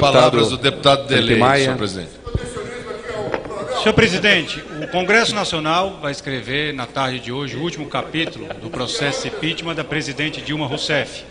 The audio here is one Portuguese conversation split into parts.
Palavras do deputado Delei, senhor presidente. Senhor presidente, o Congresso Nacional vai escrever na tarde de hoje o último capítulo do processo de impeachment da presidente Dilma Rousseff.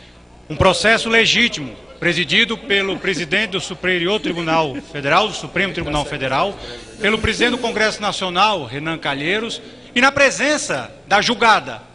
Um processo legítimo, presidido pelo presidente do Superior Tribunal Federal, do Supremo Tribunal Federal, pelo presidente do Congresso Nacional, Renan Calheiros, e na presença da julgada,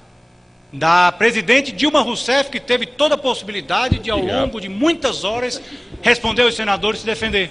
da presidente Dilma Rousseff, que teve toda a possibilidade de, ao longo de muitas horas, responder aos senadores e se defender.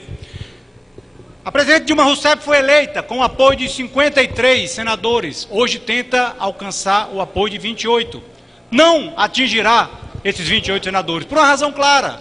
A presidente Dilma Rousseff foi eleita com o apoio de 53 senadores. Hoje tenta alcançar o apoio de 28. Não atingirá esses 28 senadores, por uma razão clara.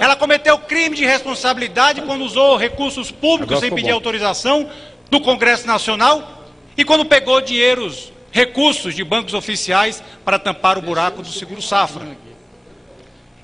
Ela cometeu crime de responsabilidade quando usou recursos públicos sem pedir autorização do Congresso Nacional e quando pegou dinheiros, recursos de bancos oficiais para tampar o buraco do seguro safra.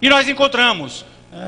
E nós encontramos,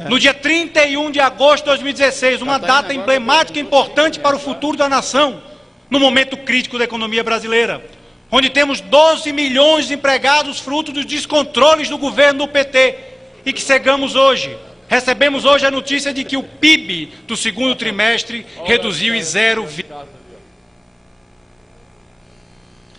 no dia 31 de agosto de 2016, uma data emblemática e importante para o futuro da nação, no momento crítico da economia brasileira, onde temos 12 milhões de empregados fruto dos descontroles do governo do PT e que chegamos hoje. Recebemos hoje a notícia de que o PIB do segundo trimestre reduziu em 0,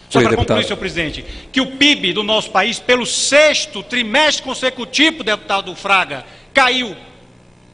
só para concluir, senhor presidente, que o PIB do nosso país, pelo sexto trimestre consecutivo, deputado Fraga, caiu.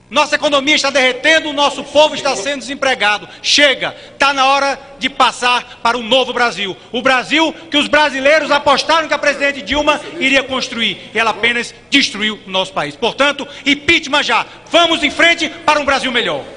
Nossa economia está derretendo, o nosso povo está sendo desempregado. Chega, está na hora de passar para um novo Brasil. O Brasil que os brasileiros apostaram que a presidente Dilma iria construir. E ela apenas destruiu o nosso país. Portanto, impeachment já. Vamos em frente para um Brasil melhor.